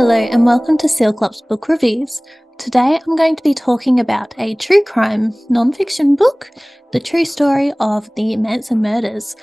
Hello, and welcome to Sealclops Book Reviews. Today I'm going to be talking about a true crime non-fiction book, The True Story of the Manson Murders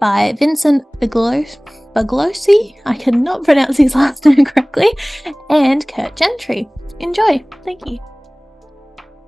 by Vincent Bugliosi, I cannot pronounce his last name correctly, and Kurt Gentry. Enjoy, thank you.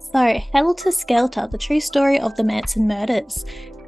So, Helter Skelter, The True Story of the Manson Murders.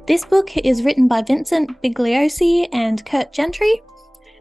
This book is written by Vincent Bugliosi and Kurt Gentry,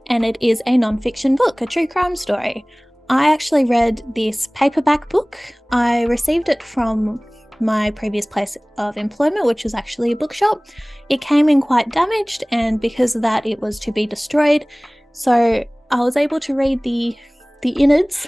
and it is a non-fiction book, a true crime story. I actually read this paperback book. I received it from my previous place of employment, which was actually a bookshop. It came in quite damaged, and because of that, it was to be destroyed. So I was able to read the the innards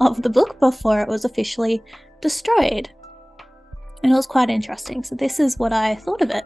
of the book before it was officially destroyed. And it was quite interesting. So this is what I thought of it.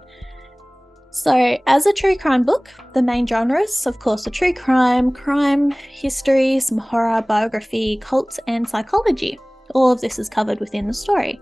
So, as a true crime book, the main genres, of course, are true crime, crime, history, some horror, biography, cults, and psychology. All of this is covered within the story.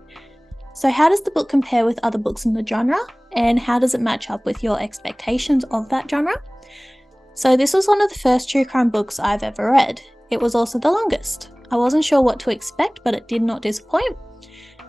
So, how does the book compare with other books in the genre, and how does it match up with your expectations of that genre? So, this was one of the first true crime books I've ever read. It was also the longest. I wasn't sure what to expect, but it did not disappoint.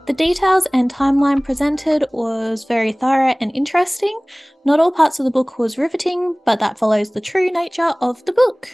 The details and timeline presented was very thorough and interesting. Not all parts of the book was riveting, but that follows the true nature of the book.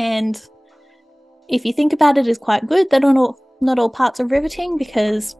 And if you think about it, is quite good that not all not all parts are riveting because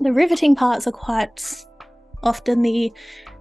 the riveting parts are quite often the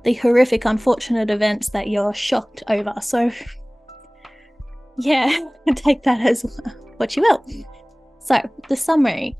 the horrific, unfortunate events that you're shocked over. So yeah, take that as what you will. So the summary.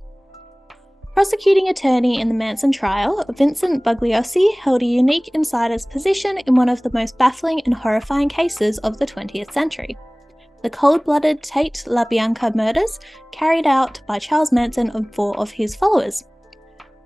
Prosecuting attorney in the Manson trial, Vincent Bugliosi held a unique insider's position in one of the most baffling and horrifying cases of the 20th century. The cold blooded Tate LaBianca murders carried out by Charles Manson and four of his followers.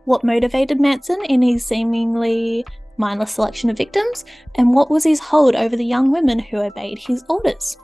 What motivated Manson in his seemingly mindless selection of victims, and what was his hold over the young women who obeyed his orders?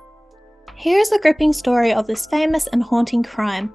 Here is the gripping story of this famous and haunting crime,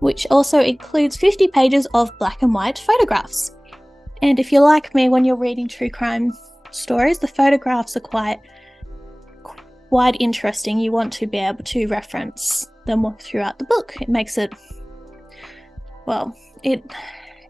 which also includes 50 pages of black and white photographs. And if you're like me when you're reading true crime stories, the photographs are quite quite interesting. You want to be able to reference them throughout the book. It makes it well, it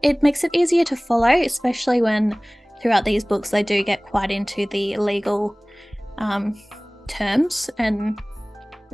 it makes it easier to follow, especially when throughout these books they do get quite into the legal um, terms and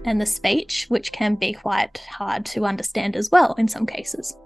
and the speech, which can be quite hard to understand as well in some cases,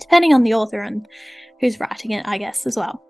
depending on the author and who's writing it, I guess, as well.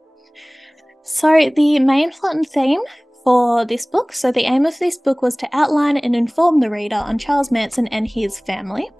So, the main plot and theme for this book so, the aim of this book was to outline and inform the reader on Charles Manson and his family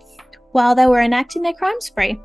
while they were enacting their crime spree.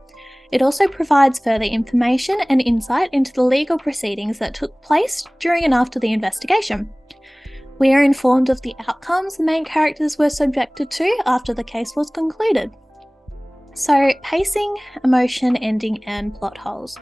It also provides further information and insight into the legal proceedings that took place during and after the investigation. We are informed of the outcomes the main characters were subjected to after the case was concluded. So, pacing, emotion, ending, and plot holes.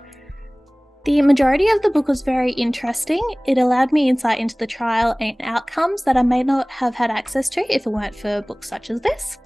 The majority of the book was very interesting. It allowed me insight into the trial and outcomes that I may not have had access to if it weren't for books such as this.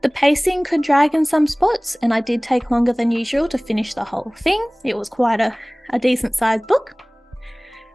The pacing could drag in some spots, and I did take longer than usual to finish the whole thing. It was quite a, a decent sized book.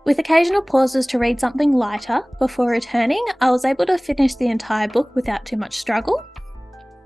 With occasional pauses to read something lighter before returning, I was able to finish the entire book without too much struggle.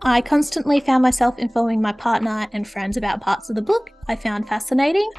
I constantly found myself informing my partner and friends about parts of the book I found fascinating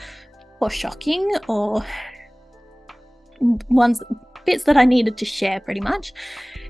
or shocking or ones bits that I needed to share pretty much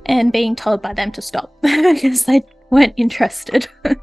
and being told by them to stop because they weren't interested,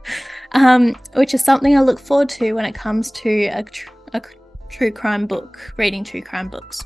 um, which is something I look forward to when it comes to a, tr- a true crime book, reading true crime books.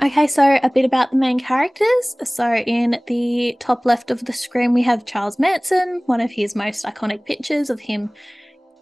Okay, so a bit about the main characters. So, in the top left of the screen, we have Charles Manson, one of his most iconic pictures of him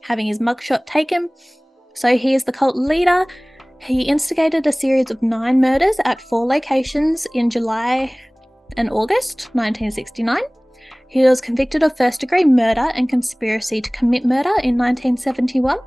having his mugshot taken. So, he is the cult leader. He instigated a series of nine murders at four locations in July and August 1969. He was convicted of first degree murder and conspiracy to commit murder in 1971.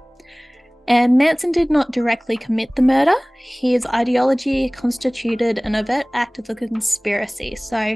And Manson did not directly commit the murder. His ideology constituted an overt act of a conspiracy. So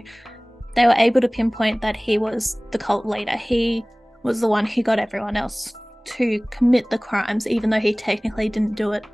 they were able to pinpoint that he was the cult leader. He was the one who got everyone else to commit the crimes, even though he technically didn't do it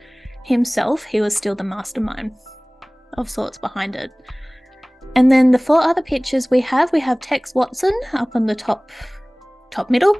himself. He was still the mastermind of sorts behind it. And then the four other pictures we have we have Tex Watson up on the top top middle.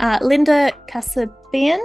Uh, Linda Kasabian.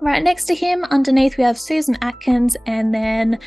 Right next to him, underneath, we have Susan Atkins, and then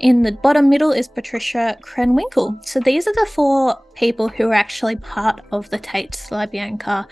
in the bottom middle is Patricia Krenwinkel. So these are the four people who were actually part of the Tate's LaBianca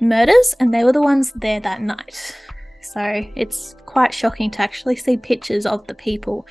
murders, and they were the ones there that night. So it's quite shocking to actually see pictures of the people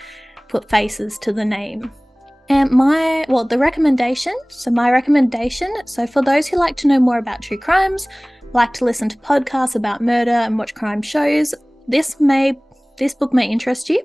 put faces to the name. And my, well, the recommendation, so my recommendation, so for those who like to know more about true crimes, like to listen to podcasts about murder and watch crime shows, this may this book may interest you.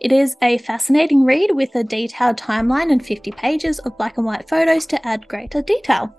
It is a fascinating read with a detailed timeline and 50 pages of black and white photos to add greater detail.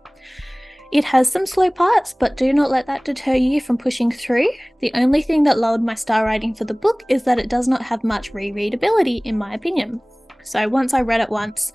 It has some slow parts, but do not let that deter you from pushing through. The only thing that lowered my star rating for the book is that it does not have much rereadability, in my opinion. So once I read it once,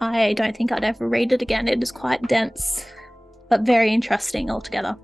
I don't think I'd ever read it again. It is quite dense, but very interesting altogether.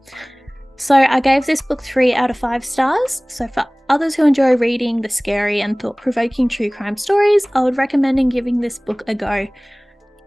So I gave this book three out of five stars. So for others who enjoy reading the scary and thought provoking true crime stories, I would recommend giving this book a go.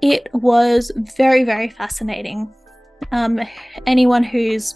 It was very, very fascinating. Um, anyone who's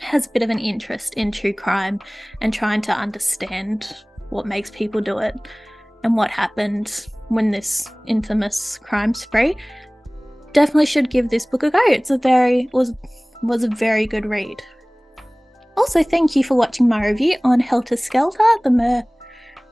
has a bit of an interest in true crime and trying to understand what makes people do it and what happened when this infamous crime spree definitely should give this book a go. It's a very was was a very good read. Also, thank you for watching my review on Helter Skelter, the mur-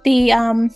the um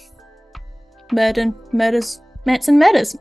murder murders Manson murders.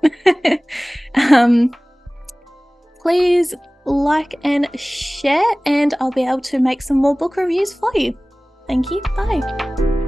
um, please like and share, and I'll be able to make some more book reviews for you. Thank you. Bye.